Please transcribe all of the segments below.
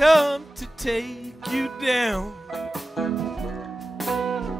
come to take you down,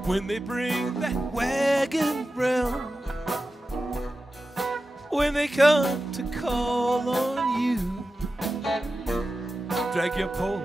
when they bring that wagon round, when they come to call on you, drag your poor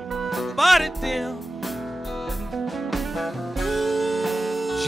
body down.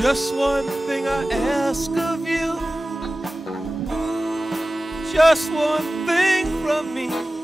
Just one thing I ask of you. Just one thing from me.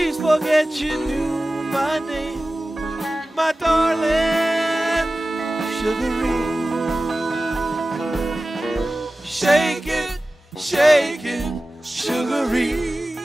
Please forget you knew my name, my darling Sugaree. Shake it, shake it, Sugaree.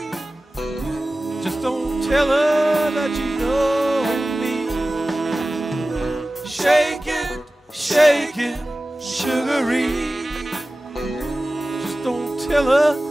Just don't tell her that you know me. Shake it, shake it, Sugaree. Just don't tell her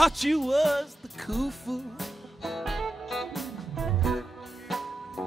Thought you was the cool fool.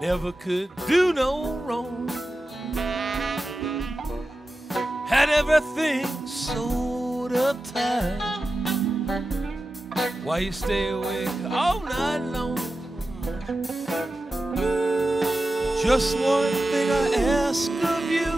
Never could do no wrong. Had everything so uptight. Why you stay awake all night long? Just one thing I ask of you.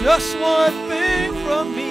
Just one thing from me.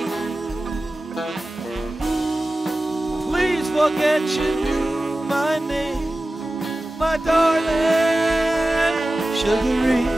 Forget you knew my name, my darling Sugaree.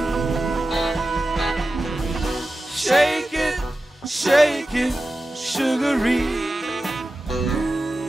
Shake it, shake it, Sugaree.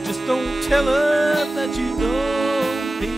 Just don't tell her that you know me.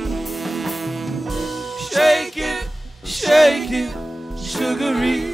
Shake it, shake it, Sugaree.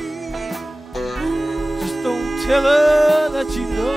Just don't tell her that you know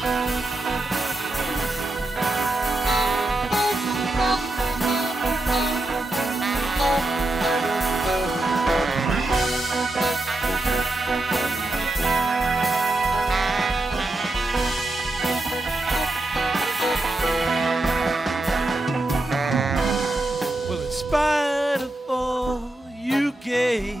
metaphor you gave.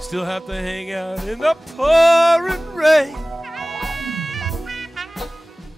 Still have to hang out in the pouring rain.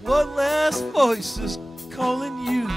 One last voice is calling you.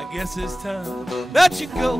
I guess it's time that you go.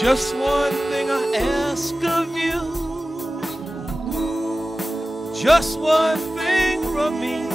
Just one thing I ask of you. Just one thing from me.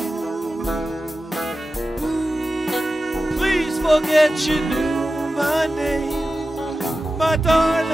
Forget you knew my name, my darling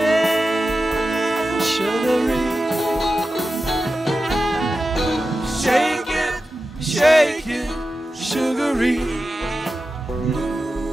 Sugaree. Shake it, shake it, Sugaree.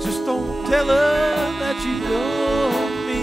Just don't tell her that you know me.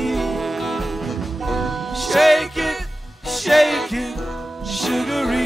Shake it, shake it, Sugaree.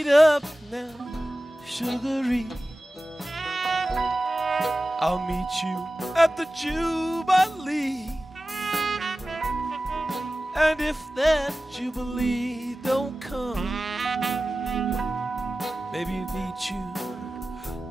It up now, Sugaree. I'll meet you at the Jubilee. And if that Jubilee don't come, maybe meet you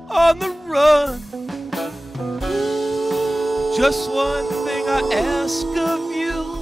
on the run. Just one thing I ask of you.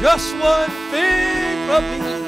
Just one thing from me.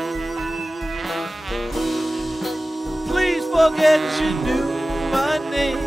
Forget you knew my name,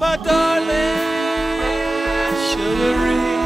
my darling Sugaree.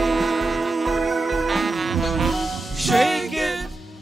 Shake it,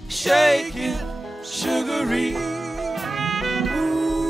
shake it, Sugaree.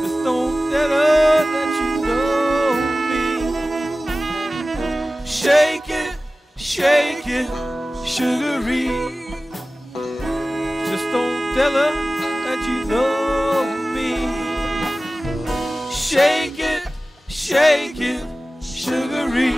Just don't tell her that you know me. Shake it, shake it, Sugaree. Just don't tell her that you know shake it, Sugaree.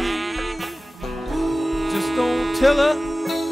Just don't tell her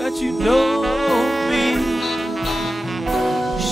that you know me.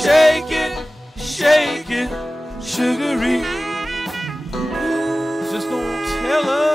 Shake it, shake it, Sugaree. Just don't tell her